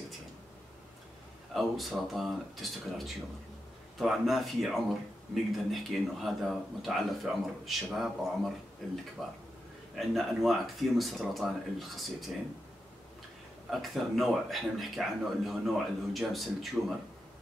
الخصيتين أو سرطان testicular tumor. طبعا ما في عمر نقدر نحكي إنه هذا متعلق في عمر الشباب أو عمر الكبار. عندنا أنواع كثير من سرطان الخصيتين أكثر نوع إحنا بنحكي عنه اللي هو نوع اللي هو germ tumor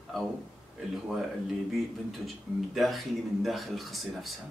أو اللي هو اللي بينتج داخلي من داخل الخصيه نفسها.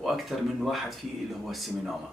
وأكثر من واحد فيه اللي هو ال seminoma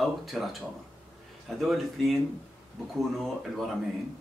أو تيراتوما. هذول الاثنين بكونوا الورمين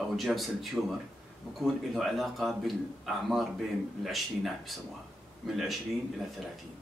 أو سيل تيومر بكون له علاقة بالأعمار بين العشرينات بسموها من العشرين إلى الثلاثين.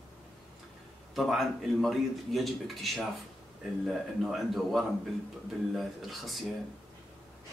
طبعا المريض يجب اكتشاف إنه عنده ورم بالخصية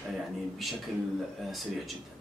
يعني بشكل سريع جدا.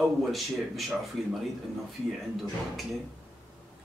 أول شيء بيشعر فيه المريض إنه في عنده كتلة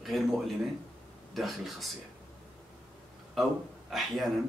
غير مؤلمة داخل الخصية. أو أحيانا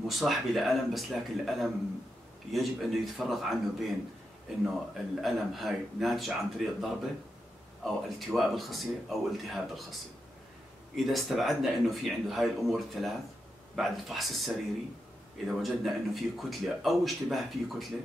مصاحبه لألم بس لكن الألم يجب أنه يتفرق عنه بين إنه الألم هاي ناتج عن طريق ضربة أو التواء بالخصية أو التهاب بالخصية. إذا استبعدنا إنه في عنده هاي الأمور الثلاث بعد الفحص السريري إذا وجدنا إنه في كتلة أو اشتباه في كتلة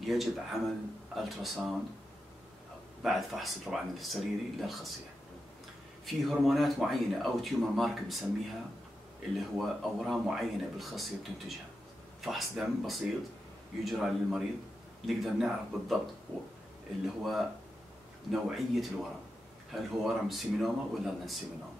يجب عمل ultrasound بعد فحص طبعا السريري للخصية. في هرمونات معينة أو tumor marker بنسميها اللي هو أورام معينة بالخصيه بتنتجها. فحص دم بسيط يجرى للمريض. نقدر نعرف بالضبط اللي هو نوعية الورم. هل هو ورم seminoma ولا non-seminoma؟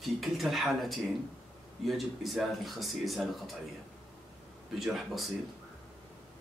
في كلتا الحالتين يجب إزالة الخصية إزالة قطعية. بجرح بسيط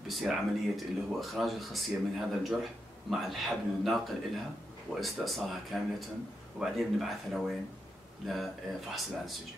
بصير عملية اللي هو إخراج الخصية من هذا الجرح مع الحبل الناقل إلها واستئصالها كاملة. وبعدين بنبعثها لوين؟ لفحص الأنسجة.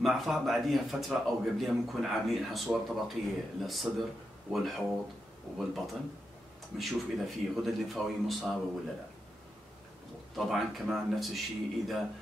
مع بعديها فترة أو قبلها بنكون عاملين حصور طبقية للصدر والحوض والبطن. بنشوف إذا في غدد لمفاويه مصابة ولا لا. طبعا كمان نفس الشيء إذا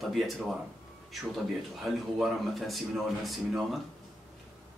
طبيعة الورم. شو طبيعته؟ هل هو ورم مثلا seminoma؟ seminoma؟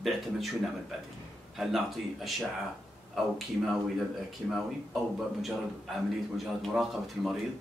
بيعتمد شو نعمل بعدين. هل نعطي أشعة أو كيماوي كيماوي أو مجرد عملية مجرد مراقبة المريض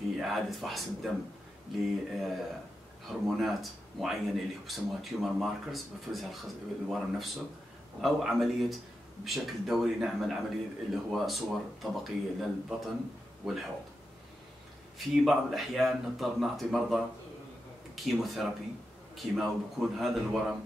بإعادة فحص الدم لهرمونات معينة اللي بسموها tumor markers بفرزها الورم نفسه أو عملية بشكل دوري نعمل عملية اللي هو صور طبقية للبطن والحوض. في بعض الأحيان نضطر نعطي مرضى chemotherapy كيماوي بكون هذا الورم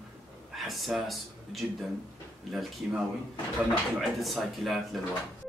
حساس جدا للكيماوي فنعطيه عدة cycle ات للورم.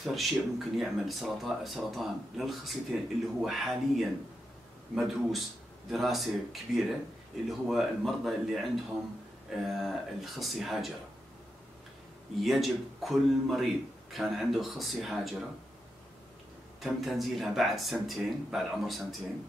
أكثر شيء ممكن يعمل سرطان سرطان للخصيتين اللي هو حاليا مدروس دراسة كبيرة اللي هو المرضى اللي عندهم آه، الخصية هاجرة. يجب كل مريض كان عنده خصية هاجرة تم تنزيلها بعد سنتين بعد عمر سنتين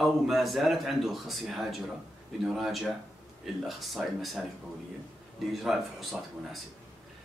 أو ما زالت عنده خصية هاجرة إنه يراجع الأخصائي المسالك البولية لإجراء الفحوصات المناسبة.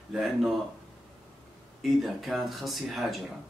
لأنه إذا كانت خصية هاجرة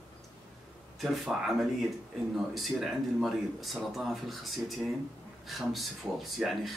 ترفع عملية إنه يصير عند المريض سرطان في الخصيتين خمس folds يعني 500%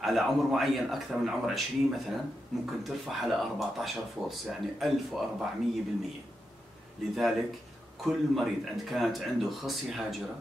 على عمر معين أكثر من عمر 20 مثلا ممكن ترفع على 14 folds يعني 1400% لذلك كل مريض عند كانت عنده خصية هاجرة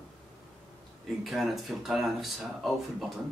إن كانت في القناة نفسها أو في البطن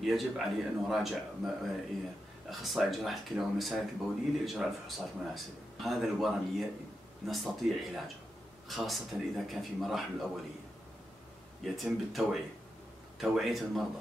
يجب عليه أنه يراجع أخصائي جراحة الكلى والمسالك البولية لإجراء الفحوصات المناسبة. هذا الورم نستطيع علاجه خاصة إذا كان في مراحل الأولية. يتم بالتوعية توعية المرضى.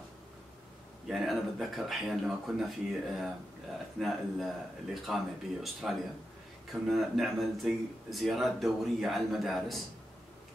يعني أنا بتذكر أحيانا لما كنا في آه، أثناء الإقامة بأستراليا كنا نعمل زي زيارات دورية على المدارس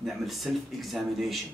نعمل self examination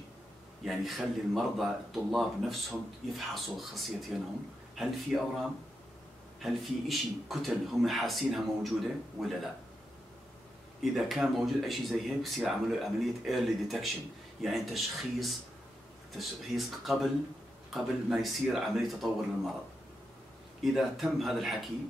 يعني خلي المرضى الطلاب نفسهم يفحصوا خصيتينهم هل في أورام؟ هل في إشي كتل هم حاسينها موجودة ولا لا؟ إذا كان موجود أي شيء زي هيك بصير عملوا عملية early detection يعني تشخيص تشخيص قبل قبل ما يصير عملية تطور للمرض. إذا تم هذا الحكي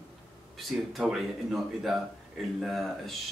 بصير توعية إنه إذا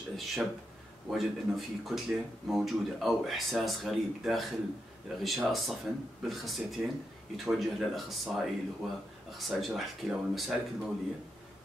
الشاب وجد إنه في كتلة موجودة أو إحساس غريب داخل غشاء الصفن بالخصيتين يتوجه للأخصائي اللي هو أخصائي جراحة الكلى والمسالك البولية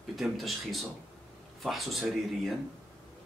بيتم تشخيصه فحصه سريريا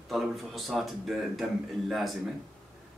طلب الفحوصات الدم اللازمة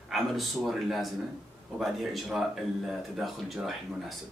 عمل الصور اللازمة وبعدها إجراء التداخل الجراحي المناسب.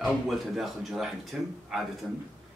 أول تداخل جراحي يتم عادة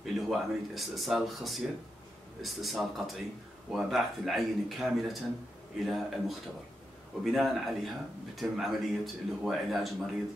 اللي هو عملية استئصال الخصيه استئصال قطعي وبعث العينة كاملة إلى المختبر. وبناء عليها بتم عملية اللي هو علاج المريض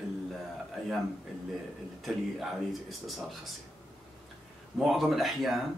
بالأيام اللي تلي عمليه استئصال الخصيه. معظم الأحيان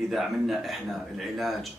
إذا عملنا إحنا العلاج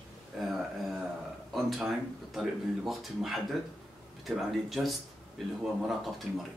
on time بالطريق بالوقت المحدد بتم عمليه just اللي هو مراقبة المريض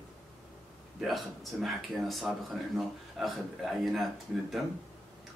بأخذ زي ما حكينا سابقا إنه أخذ عينات من الدم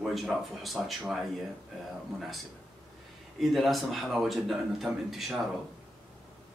وإجراء فحوصات شعاعية آه، مناسبة. إذا لا سمح الله وجدنا إنه تم انتشاره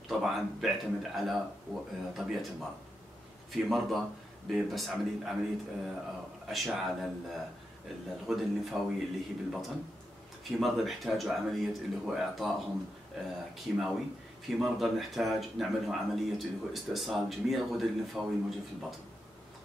طبعا بيعتمد على آه، طبيعة المرض. في مرضى بس عمليه عملية آه، أشعة للغدد الليمفاوية اللي هي بالبطن. في مرضى بيحتاجوا عملية اللي هو إعطائهم كيماوي، في مرضى بنحتاج نعمل لهم عملية اللي هو استئصال جميع الغدد الليمفاوية الموجودة في البطن.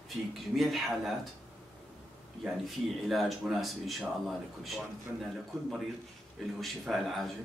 في جميع الحالات يعني في علاج مناسب إن شاء الله لكل شيء نتمنى لكل مريض اللي هو الشفاء العاجل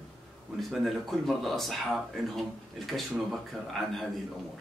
ونتمنى لكل مرضى الاصحاء إنهم الكشف المبكر عن هذه الأمور.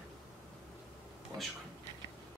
واشكر